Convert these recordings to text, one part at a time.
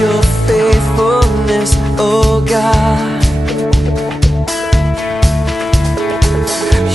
your faithfulness, oh God.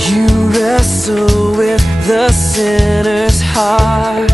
You wrestle with the sinner's heart.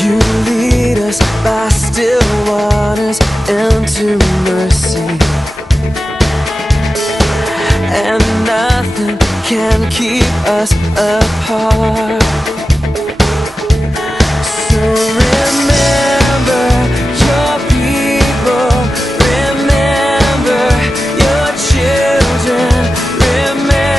You lead us by still waters into mercy. And nothing can keep us apart.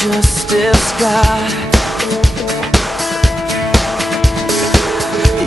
Justice, God.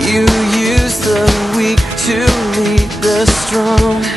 You use the weak to lead the strong.